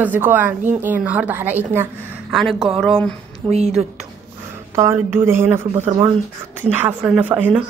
المهم يا اصدقائي عاملين إيه النهارده حلقتنا عن الجعرام ودودته طبعا الدودة هنا في البطرمان حاطين حفرة نفق هنا.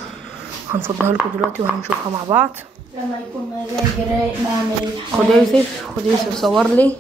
هنفضها لكم دلوقتي وهنشوفها مع بعض. لما يكون مزاجي رايق بعمل خد يا يوسف خد يا يوسف صور لي.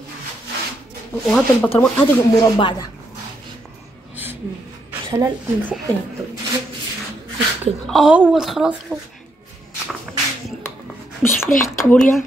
وهات البطرمان هات المربع ده. شلل من فوق. هنا بس كده. اهو خلاص. مش فريحة كابوريا.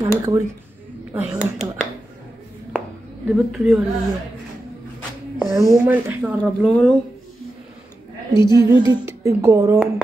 نعمل كابوريا. أيوه انت بقى دي بنته دي ولا إيه؟ عموما إحنا قربنا له. دي دي دودة الجعران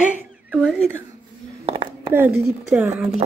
إيه؟ هو إيه ده؟ لا دي دي بتاعها دي.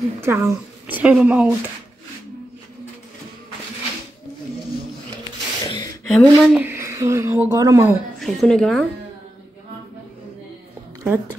دي بتاعة. سيبه موت. عموما هو جرم اهو شايفين يا جماعة؟ هات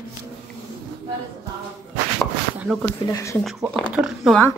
لكم الفلاش عشان تشوفوا أكتر. نوعه.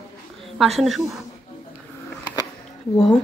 عشان أشوف واهو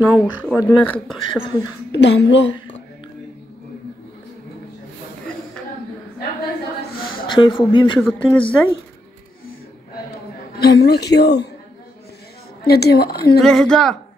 نور. ودماغك فيها ده عملاق. شايفه بيمشي في الطين إزاي؟ ده عملاق يا. وقعنا. ليه ده؟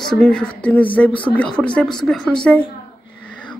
بص في الطين إزاي؟ بص بيحفر إزاي؟ بص بيحفر إزاي؟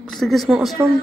بص جسمه أصلا.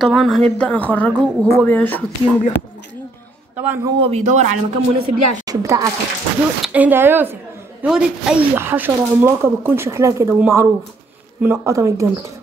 طبعا هنبدأ نخرجه وهو في الطين وبيحفر الطين طبعا هو بيدور على مكان مناسب ليه عشان بتاع اكل اهدى يا يوسف. يودة أي حشرة عملاقة بتكون شكلها كده ومعروف. منقطة من الجنب كده.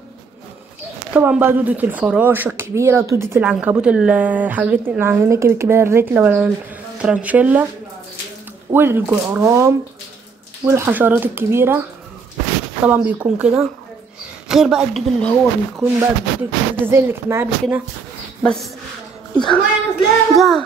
طبعا بقى دودة الفراشة الكبيرة دودة العنكبوت الحاجات العنكبوت الكبيرة الريتلا ولا الترانشيلا والجعرام. والحشرات الكبيرة. طبعا بيكون كده. غير بقى الدود اللي هو بيكون بقى الدود الكبير ده زي اللي كانت معايا قبل كده. بس إيه ده؟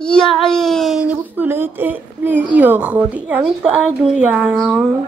يا عيني بصوا لقيت إيه؟ يا خاطي؟ يعني أنت قاعد يعني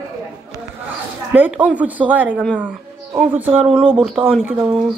لقيت قنفذ صغير يا جماعة. قنفذ صغير وله برتقاني كده و-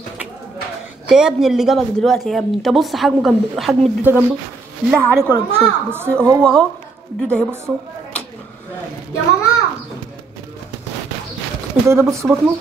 أنت يا ابني اللي جابك دلوقتي يا ابني. أنت بص حجمه جنب حجم الدودة جنبه. بالله عليك ولا تشوف. بص هو أهو. الدودة أهي بصوا يا ماما. انت ده؟ بص بطنه.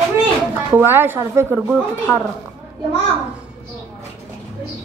أمي. هو عايش على فكرة رجوله بتتحرك. يا ماما.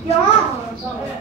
يا ماما.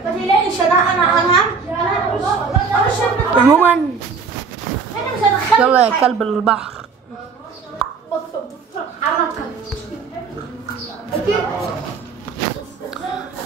ما تقلقش أنا أنا أنا أنا مش أنا عموما مش هدخلك يلا يا كلب البحر.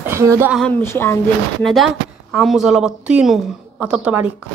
إحنا ده أهم شيء عندنا. إحنا ده عمو زلبطينه. أطبطب عليك.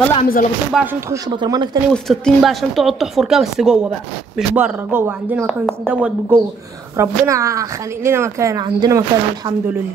يلا يا عم زلبطين بقى عشان تخش بطرمانك تاني وسط الطين بقى عشان تقعد تحفر كده بس جوه بقى مش بره جوه عندنا مكان دوت جوه. ربنا خالق لنا مكان عندنا مكان الحمد لله.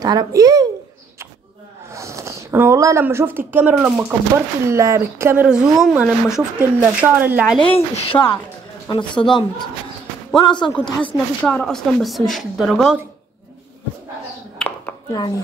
تعالى إيه؟ أنا والله لما شفت الكاميرا لما كبرت ال- بالكاميرا زوم أنا لما شفت الشعر اللي عليه الشعر أنا اتصدمت. وأنا أصلا كنت حاسس إن في شعر أصلا بس مش للدرجات. يعني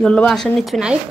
يلا بقى عشان ندفن عليك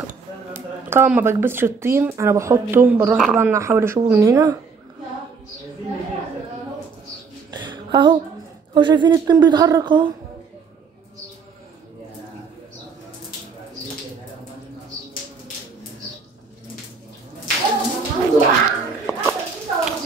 طبعا ما بكبسش الطين أنا بحطه بالراحة طبعا احاول أشوفه من هنا. أهو أهو شايفين الطين بيتحرك أهو.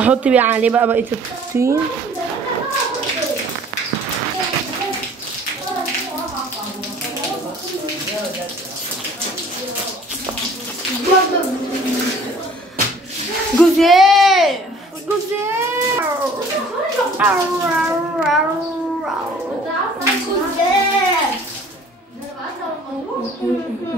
أحط بقى عليه بقى بقية الطين.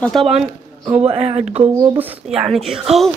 فطبعا هو قاعد جوه بص يعني أهو.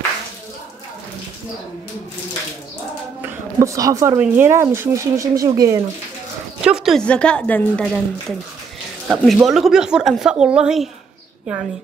بص حفر من هنا مش مشي مشي مشي وجه هنا. شفتوا الذكاء؟ ده ده ده طب مش بقول لكم بيحفر أنفاق؟ والله يعني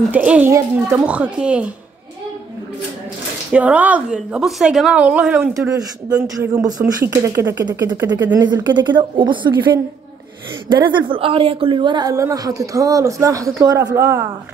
أنت إيه يا ابني؟ أنت مخك إيه؟ يا راجل بص يا جماعة والله لو أنتوا لو أنتوا شايفين بصوا مشي كده كده كده كده كده كده نزل كده كده وبصوا جه فين؟ ده نزل في القعر ياكل الورقة اللي أنا حاططها له. أصل أنا حاطط له ورقة في القعر.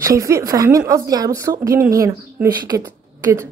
شايفين فاهمين قصدي؟ يعني بصوا جه من هنا. مشي كده كده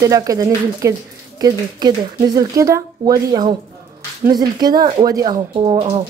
طلع- كده نزل كده كده كده. نزل كده وادي أهو. نزل كده وادي أهو. هو أهو.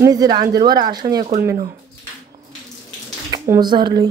نزل عند الورق عشان ياكل منه ومش ظاهر ليه؟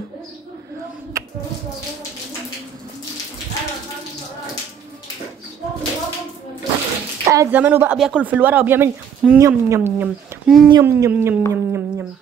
قاعد زمانه بقى بياكل في الورق وبيعمل نيم نيم نيم نيم نيم نيم نيم نيم نيم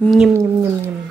نيم نيم نيم نيم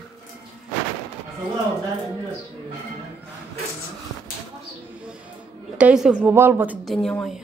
انت يوسف مبلبط الدنيا ميه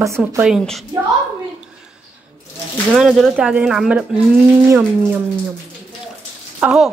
بس متطينش يا امي زمان دلوقتي قاعدة هنا عمالة نيم نيم نيم اهو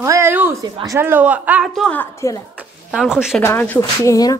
اهو يا يوسف عشان لو وقعته هقتلك تعالوا نخش يا جدعان نشوف في إيه هنا.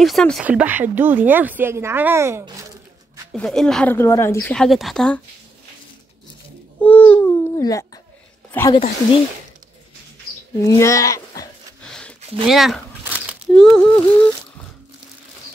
نفسي أمسك البح الدودي نفسي يا جدعان. إيه إيه اللي حرك الورقة دي؟ في حاجة تحتها؟ لا. في حاجة تحت دي؟ لا. هنا.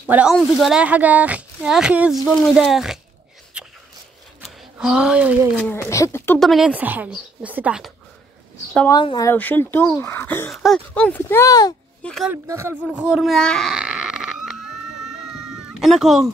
ولا انفذ ولا أي حاجة يا أخي. يا أخي إيه الظلم ده يا أخي؟ آه يا يا يا الطوب ده مليان سحالي بس تحته. طبعا أنا لو شلته انفت آه، يا كلب دخل في الخرم. آه. أنا اهو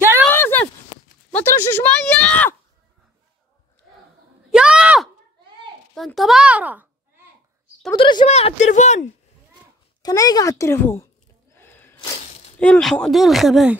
يا يوسف ما ترشش مية. يا! ده أنت بارة. أنت بترش مية على التليفون. كان هيجي على التليفون. إيه الحق ده الغبان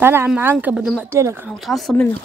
يا عم عنكب بدل ما أقتلك أنا متعصب منك.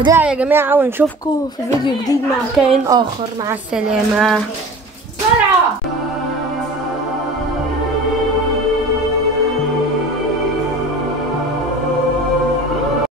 وداع يا جماعة ونشوفكم في فيديو جديد مع كائن آخر. مع السلامة.